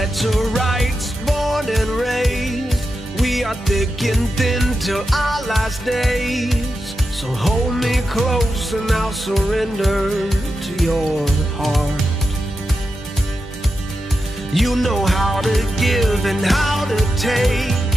dead to rights, born and raised. We are thick and thin till our last days. So hold me close and I'll surrender to your heart. You know how to give and how to take.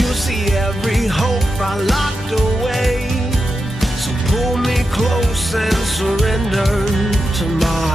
You see every hope I locked away. So pull me close and surrender to my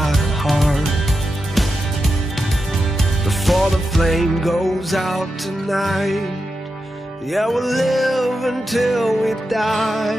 flame goes out tonight, yeah, we'll live until we die.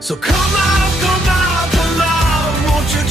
So come out, come out, come out, won't you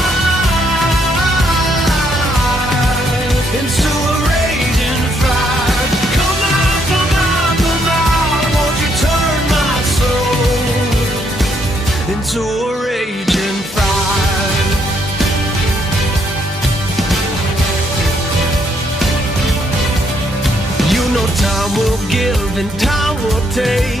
time will give and time will take.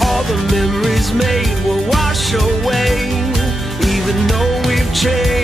All the memories made will wash away. Even though we've changed,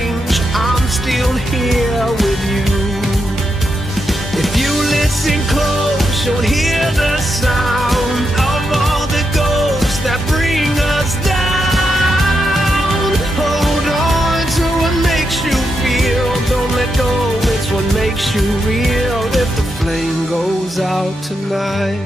tonight,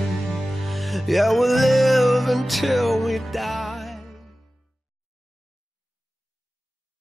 yeah, we'll live until we die.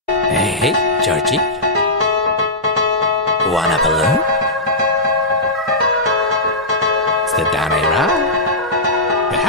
Hey, hey, Georgie. Wanna balloon? It's the A-Rod.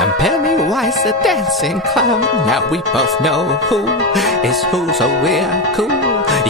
I'm Pennywise the dancing clown. Now we both know who is who, so we're cool.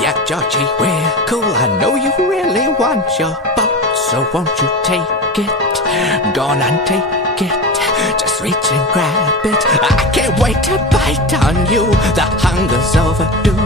Yeah, Georgie, we're cool. I know you really want your boat, so won't you take it? Go on and take it. Just reach and grab it. I can't wait to bite on you. The hunger's overdue.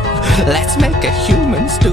Let's make a human stew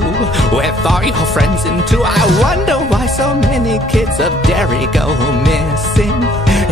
with all your friends in too. I wonder why so many kids of Derry go missing.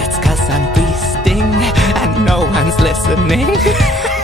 It's cause I'm feasting and no one's listening.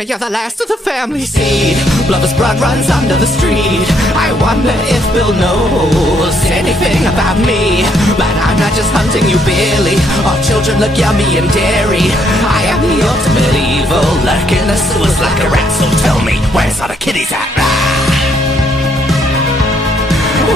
You're the last of the family seed. Lover's blood runs under the street. I wonder if Bill knows anything about me. But I'm not just hunting you, Billy. Our children look yummy and Derry. I am the ultimate evil, lurking the sewers like a rat. So tell me, where's all the kitties at?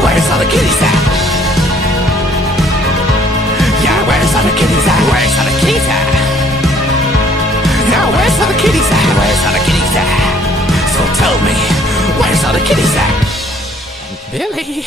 Where's all the kitties at? Yeah, where's all the kitties at? Where's all the kitties at? Now where's all the kitties at? Where's all the kitties at? So tell me, where's all the kitties at? Billy.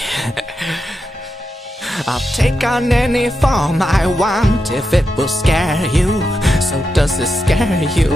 I'll take on any form I want if it will scare you. So does this scare you?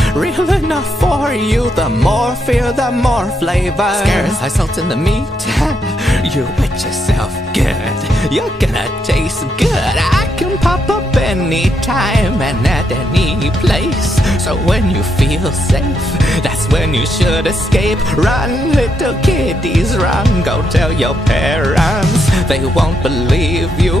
Real enough for you? The more fear, the more flavor. Scares I salt in the meat. you bet yourself good. You're gonna taste good. I can pop up anytime and at any place. So when you feel safe, that's when you should escape. Run, little kiddies, run. Go tell your parents. They won't believe you.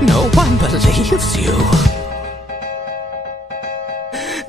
No one believes you.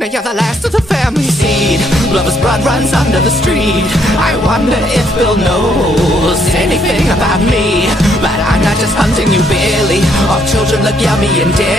Now you're the last of the family seed. Lover's blood runs under the street. I wonder if Bill knows anything about me. But I'm not just hunting you, Billy. Our children look yummy and Derry.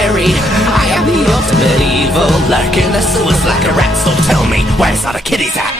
Evil, lurking the sewers like a rat. So tell me, where's all the kitties at?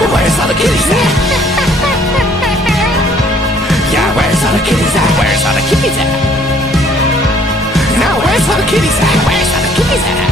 Where's all the kitties at? Yeah, where's all the kitties at? Where's all the kitties at? Now where's all the kitties at? Where's all the kitties at?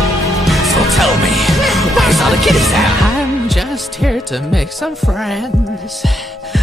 So tell me, where's all the kitties at? Just here to make some friends.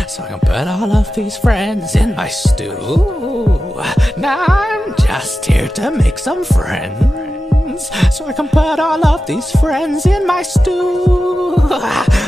So I can put all of these friends in my stew. Now I'm just here to make some friends. So I can put all of these friends in my stew.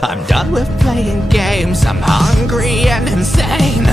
I'm done with playing games. I'm hungry and insane.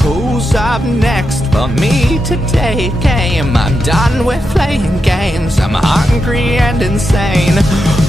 Who's up next for me to take aim? I'm done with playing games. I'm hungry and insane.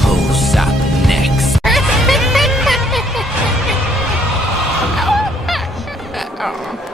Who's up 枣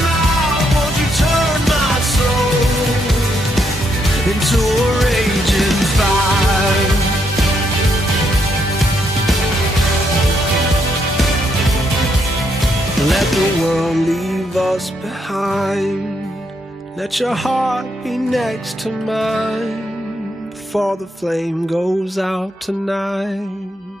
Let the world leave us behind. Let your heart be next to mine. Before the flame goes out tonight,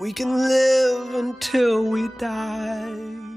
we can live until we die.